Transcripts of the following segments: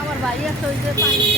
আমরা ভাই আছে ওই যে পানি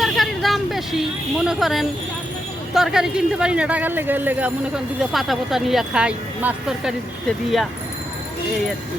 তরকারির দাম বেশি, মনে করেন, তরকারি কিনতে পারি না, টাকার লেগে লেগে মনে করেন দুটো পাতা পাতা নিয়ে খাই, মাছ তরকারিতে দিয়া, এই আর কি।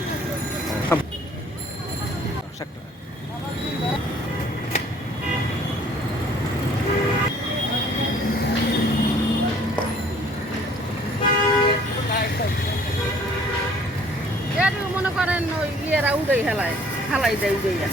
মনে করেন ওই ইয়েরা উড়াই হেলায় হালাই দেয় উড়াইয়া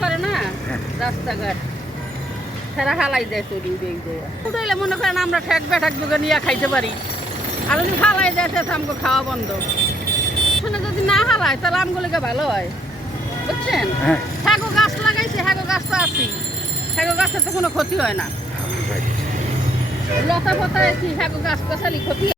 করে না? হ্যাঁ। রাস্তাঘাট। সেরা হালাই দেয় তৈরি উড়াই উড়াইলে মনে করেন আমরা ঠেক বেঠাক যোগে নিয়ে খাইতে পারি। আর যদি হালাই দেয় তাহলে আমাকে খাওয়া বন্ধ। শুনে যদি না হালায় তাহলে আমগুলোকে ভালো হয়। বুঝছেন? গাছের তো কোনো ক্ষতি হয় না। লতা পতা কি গাছ গাছালি ক্ষতি?